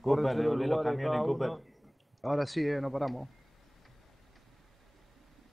Cooper, los camiones, Cooper. uno. Ahora sí, eh, no paramos.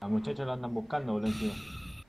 Al muchacho lo andan buscando, boludo, encima.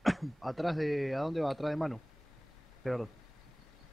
Atrás de. ¿A dónde va? Atrás de mano. Gerardo.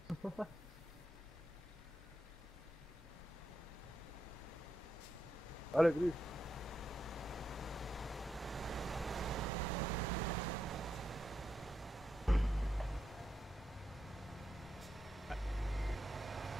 Dale, Chris.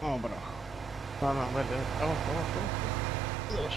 Vamos para abajo. Vamos, vale, vamos, vamos, vamos.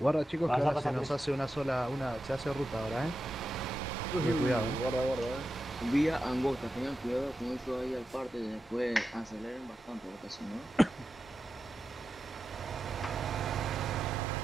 Guarda chicos que ahora se nos hace una sola. una Se hace ruta ahora, eh. Bien, cuidado. Guarda, guarda, eh. Vía angosta, tengan cuidado con eso ahí al parte, después aceleren bastante, porque si no.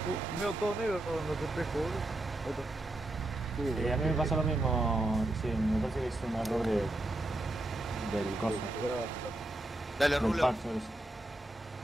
Uh, veo todo negro en los espejos, boludo. Uh, Eh, a mí me pasa lo mismo recién, me parece que es un error de, del coso, Dale, del Rulo.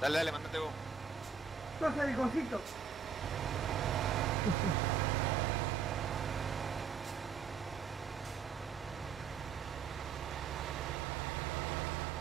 Dale, dale, mandate vos.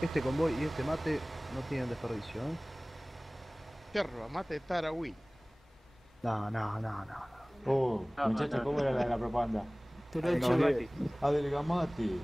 Este convoy y este mate no tienen desperdicio, eh. Yerba, mate Tarahui. No, no, no, no. Uh, muchacho, ¿cómo era la, la propaganda? Chivati. Adelgamati.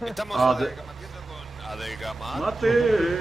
Estamos de- adelgamatiendo con Adelgamar. ¡Mate!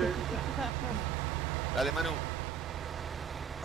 Dale, Manu.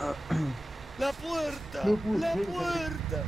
¡La puerta! ¡La puerta!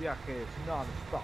Viajes non-stop.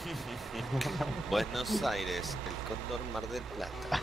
Buenos Aires, el Cóndor Mar del Plata.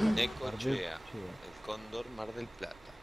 Necochea, el Cóndor Mar del Plata.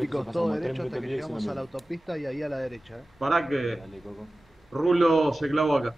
Chicos, todo derecho hasta que llegamos a la autopista y ahí a la derecha, eh. Para que Dale, Coco. Rulo se clavó acá.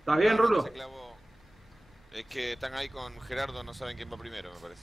¿Estás bien, Ah, Rulo? se clavó. Es que están ahí con Gerardo, no saben quién va primero, me parece.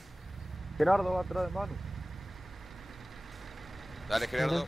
Gerardo va atrás de Manu. Dale, Gerardo.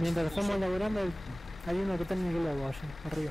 Mientras estamos laburando, hay uno que está en el globo allá, arriba.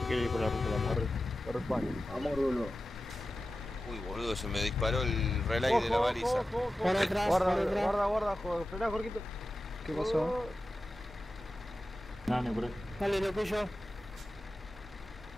Yo quiero ir por la ruta de la muerte. Vamos, Rulo. Uy, boludo, se me disparó el relay de la baliza. Ojo, ojo, ojo. Por atrás, Guarda, por atrás. guarda, guarda, jo- frená, Jorgito. ¿Qué pasó? No, no, por ahí. Dale, lo pillo.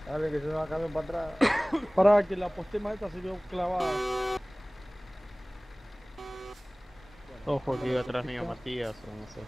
Dale que se me va a cambiar para atrás. Para que la postema esta se quedó clavada. Ojo que iba atrás mío Matías o no sé.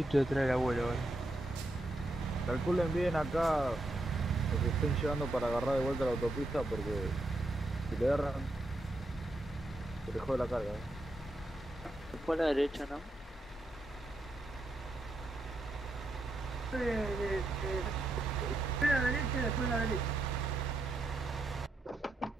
Esto detrás del abuelo, Calculen bien acá lo que estén llevando para agarrar de vuelta la autopista porque si le agarran se le jode la carga. ¿eh? Fue a la derecha, ¿no?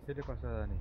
¿Qué le pasa a Dani?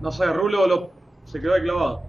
No sé, Rulo lo- se quedó ahí clavado.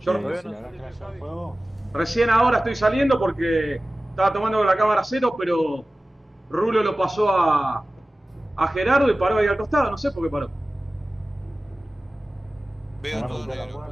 Yo si no la recién ahora estoy saliendo porque estaba tomando con la cámara cero, pero Rulo lo pasó a, a Gerardo y paró ahí al costado. No sé por qué paró. Veo todo negro.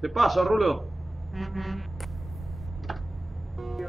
Te paso, Rulo.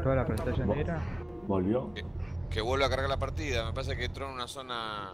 ¿Toda la pantalla negra? Volvió. Que vuelva a cargar la partida. Me parece que entró en una zona.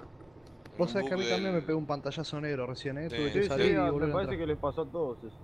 Vos sabés que a mí también me pegó un pantallazo negro recién, eh. Sí, Tuve Sí, que sí, salir y me parece entrar. que les pasó a todos eso.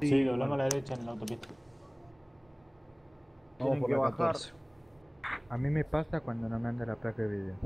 Sí, doblamos a la derecha en la autopista. Vamos Tienen por que la bajar. 14. A mí me pasa cuando no me anda la placa de video.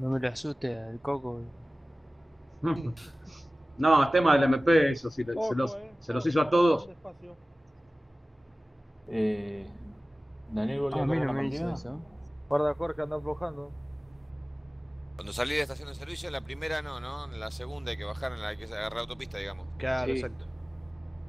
no me lo asuste al coco. No, es tema del MP, eso sí, se, los, eh. se los hizo a todos. Eh, Daniel volvió A a mí correr no la me hizo eso. Guarda Jorge anda aflojando. Cuando salí de la estación de servicio, en la primera no, ¿no? La segunda hay que bajar, en la hay que agarrar la autopista, digamos. Claro, Sí. exacto.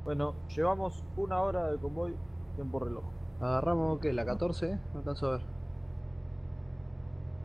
Bueno, llevamos una hora de convoy, tiempo reloj. Agarramos, ¿qué? ¿La 14? eh? No alcanzo a ver.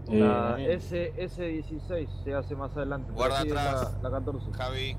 Eh, La S, S16 se hace más adelante. Guarda atrás. La, la 14. Javi,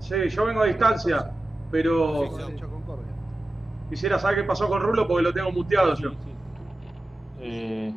Sí, yo vengo a distancia, pero quisiera saber qué pasó con Rulo porque lo tengo muteado yo. sí. Eh,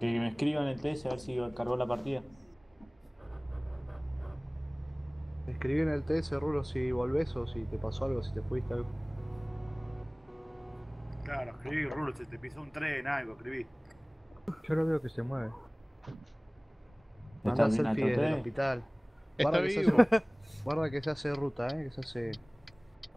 que me escriban el TS a ver si cargó la partida. Escribí en el TS, Rulo, si volvés o si te pasó algo, si te fuiste algo. Claro, escribí, Rulo, se te pisó un tren, algo, escribí. Yo lo veo que se mueve. Mandá ¿Estás bien selfie desde el hospital. Está Guarda que, se vivo. hace, guarda que se hace ruta, eh, que se hace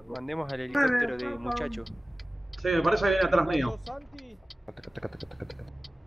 Mandemos al helicóptero de muchacho. Sí, me parece que viene atrás mío.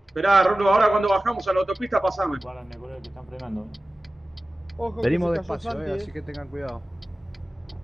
Esperá, Rulo, ahora cuando bajamos a la autopista pasame. Guarda, me que están frenando. Ojo, Venimos despacio, eh, así que tengan cuidado.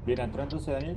¿Viene atrás entonces, Daniel?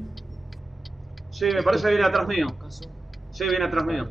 Sí, me parece que viene atrás mío. Sí, viene atrás mío.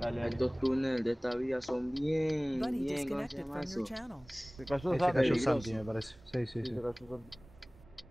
Dale, dale. Estos túneles de esta vía son bien, bien, ¿cómo se llama eso? Se cayó Santi. cayó peligroso. Santi, me parece. Sí, sí, Sí, sí. se cayó Santi.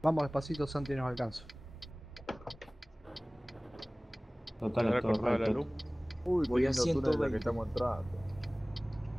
Vamos despacito, Santi nos alcanza. Total, es todo la luz. Uy, Voy a lindo túnel en el 120. que estamos entrando.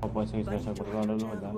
No puede ser que se haya cortado la luz, ¿verdad?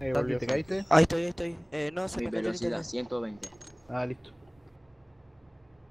Eh, Santi, ¿te caíste? Ahí estoy, ahí estoy. Eh, no, se Mi me cayó el velocidad, internet. 120. Ah, listo.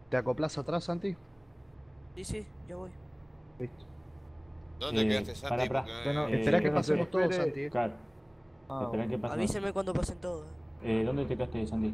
¿Te acoplas atrás, Santi? Sí, sí, ya voy. Listo. ¿Dónde Eh, quedaste, Santi? Que no- Eh, Espera que que pasemos todos. Santi. eh. Claro, Ah, espera que pase. Avíseme cuando pasen todos. Eh, ¿Dónde te quedaste, Santi?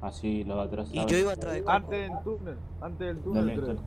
Así, lo de atrás. Y yo iba atrás de Antes del túnel, antes del túnel, Dale, creo. dale.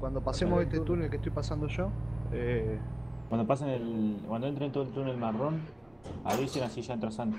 Cuando pasemos este túnel que estoy pasando yo, eh, Cuando pasen el. Cuando entren todo el túnel marrón, avisen así ya entra Santi.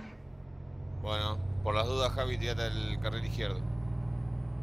Bueno, por las dudas, Javi, tírate al carril izquierdo.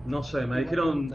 No sé, me dijeron.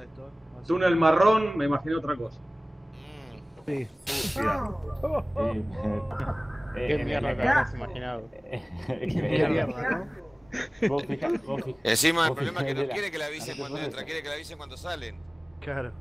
Túnel marrón, me imaginé otra cosa. Sí. Sí, eh, Qué mierda te habrás imaginado. Qué que- mierda, ¿no? Vos fija, vos fija. Encima el problema es que no la- quiere que la avisen que cuando entra, quiere que le avisen cuando salen. Claro.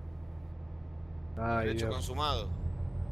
Ay, Derecho Dios. consumado.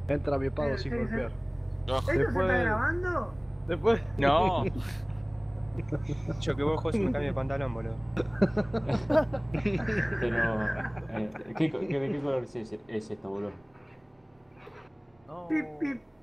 Entra mi pago sin golpear. No, Después, grabando? después, No. Yo que vos, José, me cambio de pantalón, boludo. Pero. Eh, ¿qué, ¿De qué color es, es, es esto, boludo? no,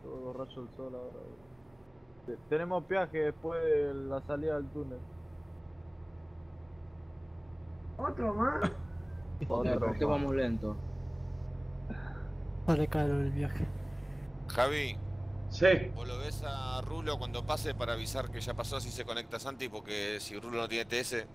todo rayo el sol ahora. Te- Tenemos peaje después de la salida del túnel. ¿Otro más? Otro ¿Por qué vamos lento? Vale caro el viaje. Javi, Sí, vos lo ves a Rulo cuando pase para avisar que ya pasó, así se conecta Santi, porque si Rulo no tiene TS,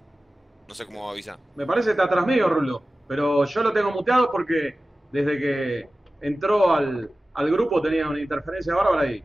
no sé cómo va a avisar. me parece que está atrás mío, Rulo. Pero yo lo tengo muteado porque desde que entró al, al grupo tenía una interferencia bárbara y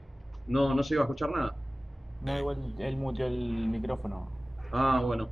no, no se iba a escuchar nada. No, igual él muteó el micrófono. Ah, bueno.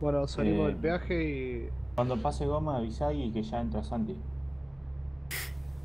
Bueno, salimos Eh, del peaje y. Cuando pase goma, avisa y que ya entra Santi.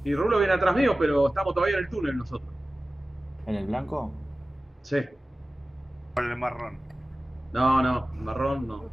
Y Rulo viene atrás mío, pero estamos todavía en el túnel nosotros. ¿En el blanco? Sí. Con el marrón. No, no, marrón no.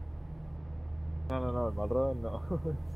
No, no, no, el marrón no.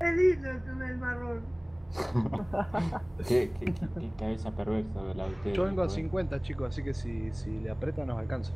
Es lindo el túnel marrón. ¿Qué, qué, qué- qué cabeza perversa de la de ustedes. Yo vengo a joder. 50, chicos, así que si, si le aprieta nos alcanza.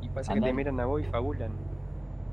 Y pasa que Andá. te miran a vos y fabulan.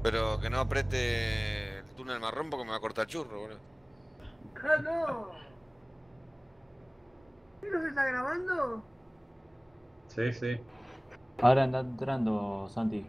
Pero que no apriete el túnel marrón porque me va a cortar churro, boludo. Ah, no. ¿Qué no se está grabando? Sí, sí. Ahora anda entrando Santi.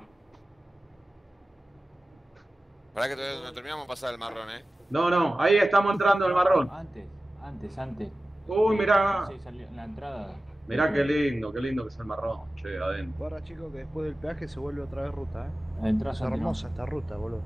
Para que todavía no terminamos de pasar el marrón, eh. No, no, ahí estamos entrando en el marrón. Antes, antes, antes. Uy, mirá. Sí, salió en la entrada. Mirá qué lindo, qué lindo que es el marrón. Che, adentro. Ahora, chicos, que después del peaje se vuelve otra vez ruta, ¿eh? Entra Es hermosa esta ruta, boludo.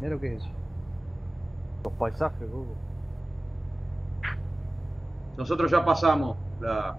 Mira lo que es eso. Los paisajes, Hugo. Nosotros ya pasamos la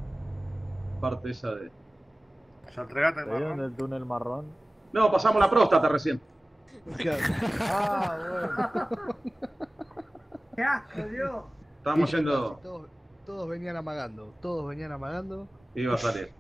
parte esa de. ¿Ya entregaste el ¿Te vieron marrón? el túnel marrón? No, pasamos la próstata recién. ah, bueno. ¡Qué asco, Dios! Estábamos Y yendo. Todos, todos venían amagando, todos venían amagando Iba a salir.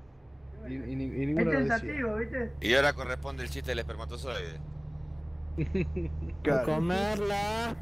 y, y, y Es ninguno tentativo, ¿viste? Y ahora corresponde el chiste del espermatozoide. Claro. Comerla.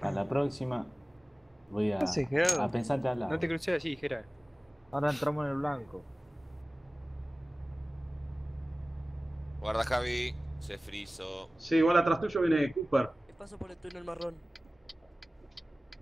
A la próxima voy a, ¿Qué haces, Gerardo? a pensarte al lado. No te crucé así, Gerard. Ahora entramos en el blanco. Guarda, Javi, se friso. Sí, igual atrás tuyo viene Cooper. ¿Qué pasa por el túnel marrón?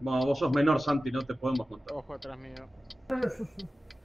Bueno, vos sos menor, Santi, no te podemos contar. Ojo atrás mío.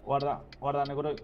Guarda, guarda, me acuerdo.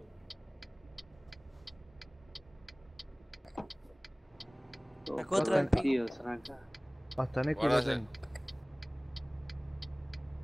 Sacó otra vez pico. Hasta tengo.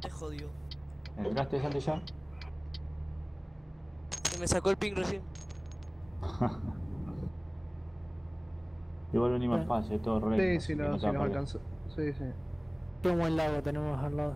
Te jodió. ¿Entraste Santi ya? Se me sacó el ping recién. Igual venimos más fácil, todo recto. Sí, sí, no, va a nos alcanzó. Sí, sí. Qué buen lago tenemos al lado.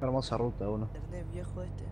Hermosa ruta, uno. Internet viejo este.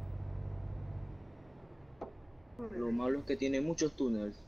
Lo malo es que tiene muchos túneles.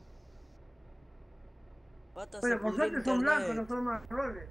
Patas Pero por suerte son blancos, no son marrones.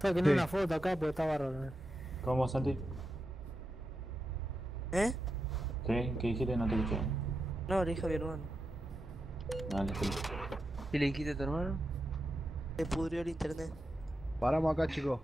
Tengo que tener una foto acá porque está bárbaro. eh. ¿Cómo, Santi? ¿Eh? ¿Qué? ¿Qué dijiste? No te escuché. No, le dije a mi hermano. Dale, sí. ¿Y le dijiste a tu hermano? Se pudrió el internet. Paramos acá, chicos.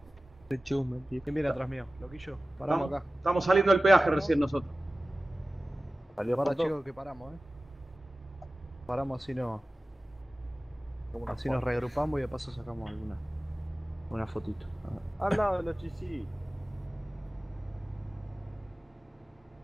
Chusme, tío. ¿Quién viene atrás mío? Loquillo. Paramos Estamos, acá. estamos saliendo del peaje recién nosotros. Salió Para, chicos, que paramos, eh. Paramos así no. Así nos reagrupamos y de paso sacamos alguna. Una fotito. A ver. Al lado de los chisí.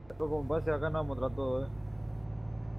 Después, como parece acá no vamos a todo, eh.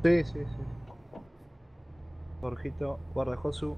Sí, sí, sí. Jorgito, guarda Josu.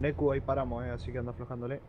Neku, ahí paramos, eh, así que anda aflojándole.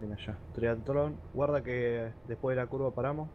Viene allá. Triatlón, guarda que después de la curva paramos.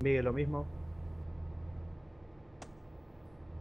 Miguel lo mismo.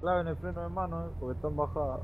Claven el freno de mano, eh, porque están bajadas.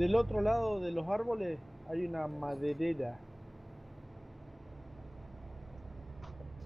Del otro lado de los árboles hay una maderera.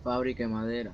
Fábrica de madera.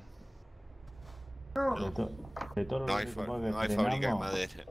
De, to- de todo lo No hay, no hay fábrica de madera.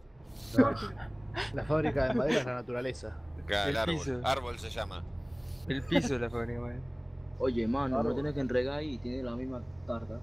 La fábrica de madera es la naturaleza. Claro, el El árbol. piso. Árbol se llama. El piso de la fábrica, madre. Oye, mano, no tienes que entregar ahí, tiene la misma carga.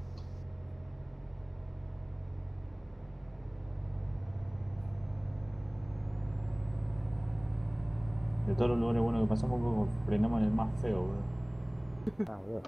Todos los lugares buenos que pasamos, como frenamos en el más feo, bro. Ah, boludo.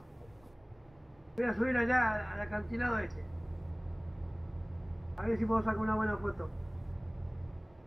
Voy a subir allá al acantilado este. A ver si puedo sacar una buena foto.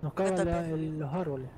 Nos cagan la- el- los árboles.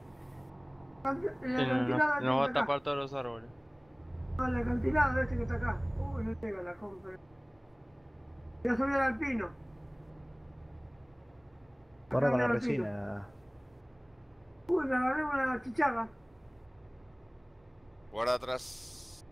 El Sí, no, acantilado no, este nos va a tapar todos los árboles. No, el acantilado este que está acá. Uy, no llega la compra. Voy a subir al pino. Guarda con la resina. Uy, me agarré una chicharra. Guarda atrás.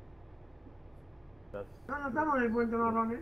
No, no estamos en el puente marrón, eh.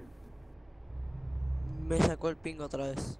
Me sacó el pingo otra vez.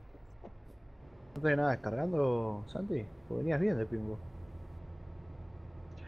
¿No tenés nada descargando, Santi? Pues venías bien de pingo.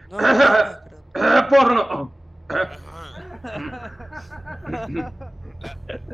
No, no, no, no, ¡Porno!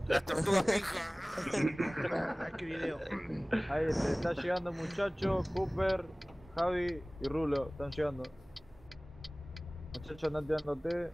La tortuga pija. ¡Qué video! Ahí se está llegando muchacho, Cooper, Javi y Rulo. Están llegando. Muchachos andan tirándote.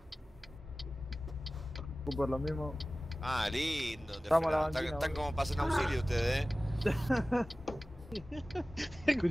Cooper lo mismo. Ah, lindo. te Estamos la. Están, banquina, están boludo. como pasan auxilio ustedes, eh.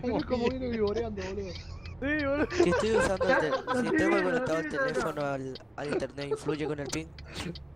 Mirá cómo viene vivoreando, boludo. Sí, boludo. Si estoy usando el, si tengo conectado el teléfono al, al internet, ¿influye con el ping?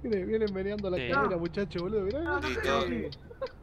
Viene, vienen meneando la Sí. cadera, muchacho, boludo. Mirá. Sí,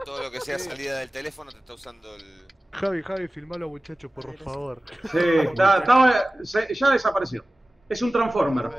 todo, lo que sea salida del teléfono te está usando el. Javi, Javi, filmalo, muchachos, por favor. Sí, está- se- ya desapareció. Es un transformer.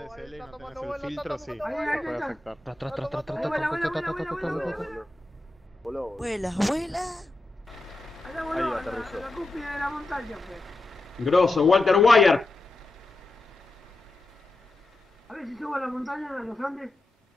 Vuela, vuela, la, aterrizó. a la cúspide de la montaña, pues. Grosso, Walter Wire. A ver si subo a la montaña de los Andes.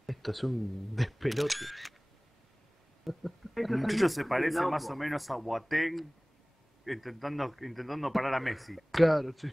Esto es un despelote. El muchacho se parece loco. más o menos a Boateng intentando, intentando parar a Messi. Claro, sí.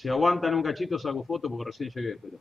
Si aguantan un cachito saco foto porque recién llegué, pero.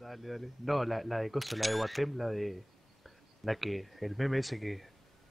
Dale, dale. No, la, la de coso, la de Guatem, la de. La que. El meme ese que.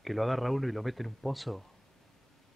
Que lo agarra uno y lo mete en un pozo.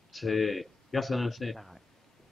Sí, ¿qué hacen el C? Ah,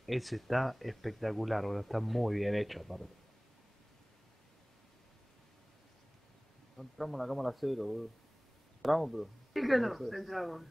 Ese está espectacular, boludo. Está muy bien hecho, aparte. No entramos en la cámara cero, boludo. Entramos, pero. Sí que no, entramos.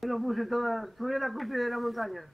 Yo lo puse toda, subí a la cúspide de la montaña.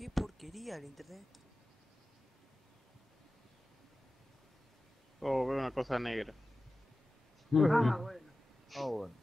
¡Qué porquería el internet! Oh, veo una cosa negra. Ah, bueno. Ah, bueno.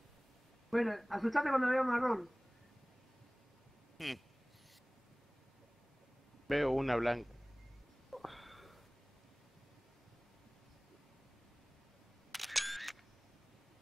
Bueno, asustate cuando vea marrón. Veo una blanca.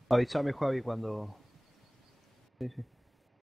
Avísame, Javi, cuando. Sí, sí.